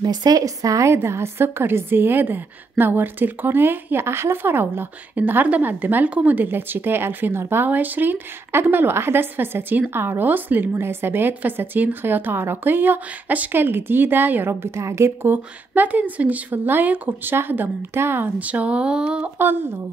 مساء السعادة على السكر الزيادة. نورتي القناة يا أحلى فراولة. النهاردة مقدمة لكم موديلات شتاء 2024 أجمل وأحدث فساتين أعراس للمناسبات فساتين خياطة عراقية. أشكال جديدة. يا رب تعجبكم. ما تنسونيش في اللايك ومشاهدة ممتعة إن شاء الله.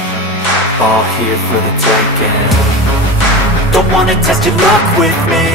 All here for the taking. Don't wanna test your luck with me.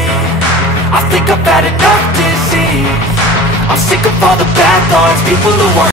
I think I've had enough disease. I'm sick of all the bad thoughts. People who are